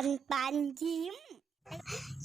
ตะวันปันยิ้ม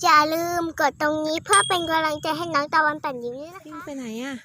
อย่าลืมกดตรงนี้เพื่อเป็นกำลังใจให้น้องตะวันปันยิ้มด้วยนะวิ่งไปไหนอะ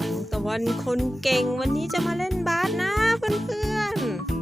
น้องตะวันคนเก่งวันนี้จะมาเล่นบาสนะเพื่อน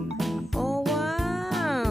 ๆ โอ้ว้าว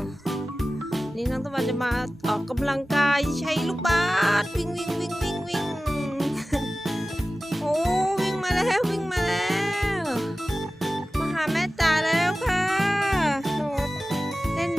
นี่น้องตะวันจะมาออกกำลังกายใช้ลูกบาสวิ่งวิ่งวิ่งวิ่งวิ่ง โอ้วิ่งมาแล้ววิ่งมา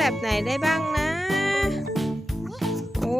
แบบไหนได้บ้างนะ โอ้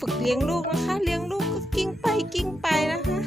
ฝึกเลี้ยงลูกนะคะ เลี้ยงลูกก็กิ้งไปกิ้งไปนะคะ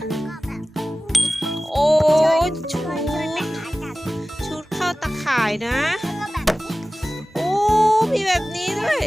โอ้ชุดชุดเข้าตะข่ายนะ โอ้มีแบบนี้ด้วย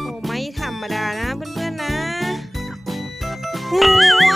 โอ้ไม่ธรรมดานะเพื่อนๆนะหัว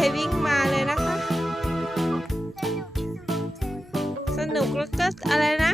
วิ่งไปวิ่งมาเลยนะคะ สนุกแล้วก็อะไรนะ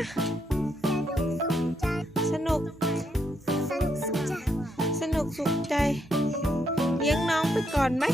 สนุก สนุกสุขใจ เลี้ยงน้องไปก่อนไหม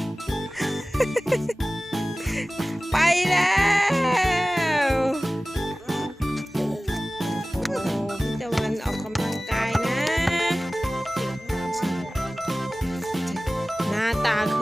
ไปแล้ว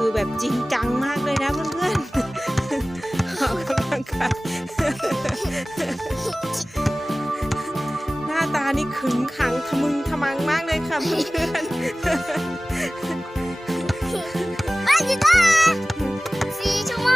คือแบบจริงจังมากเลยนะเพื่อนๆออกกำลังกายหน้าตานี่ขึงขังทะมึงทะมังมากเลยค่ะเพื่อนๆบ้านอยู่ด้านสีชมพู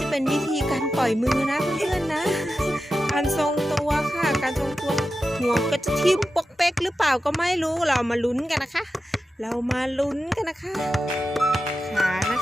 จะเป็นวิธีการปล่อยมือนะเพื่อนๆนะ การทรงตัวค่ะ การทรงตัวหัวก็จะทิ่มปก เปล่าก็ไม่รู้เรามาลุ้นกันนะคะ เรามาลุ้นกันนะคะ ขานะ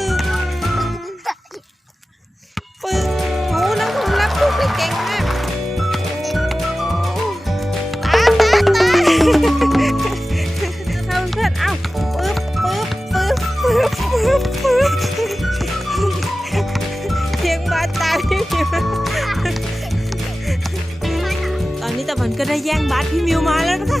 ตอนนี้ตะวันก็ได้แย่งบาสพี่มิวมาแล้วนะคะ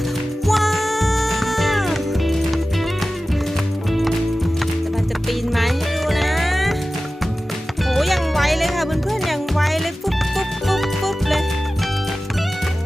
ว้าวตะวันจะปีนไม้ให้ดูนะโหยังไวเลยค่ะเพื่อนๆยังไวเลยปุ๊บปุ๊บปุ๊บปุ๊บเลย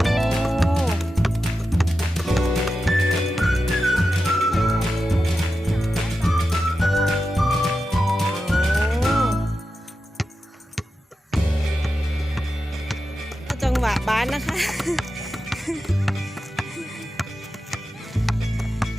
โอ้โอ้เอาจังหวะบาสนะคะ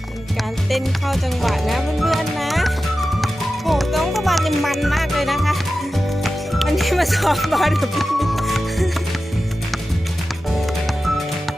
เป็นการเต้นเข้าจังหวะนะเพื่อนๆนะโอ้น้องตะวันเนี่ยมันมากเลยนะคะวันนี้มาสอบบอลกับพี่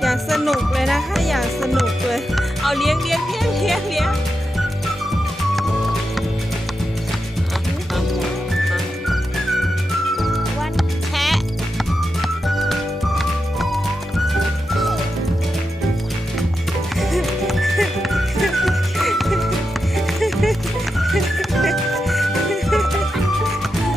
อยากสนุกเลยนะคะ อยากสนุกเลย เอาเลี้ยงเลี้ยงเลี้ยงเลี้ยงเลี้ยง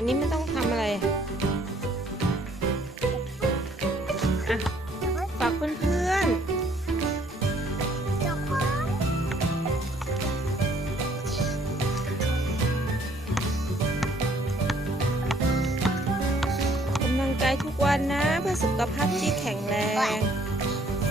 อันนี้ไม่ต้องทำอะไรอะฝากเพื่อนเพื่อนๆกำลังใจทุกวันนะ เพื่อสุขภาพที่แข็งแรง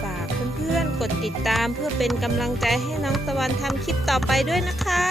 ฝากเพื่อนๆ กดติดตามเพื่อเป็นกำลังใจให้น้องตะวันทำคลิปต่อไปด้วยนะคะ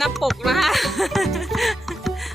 หน้าปกนะคะ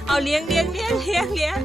เอาเลี้ยงเลี้ยงเลี้ยงเลี้ยงเลี้ยง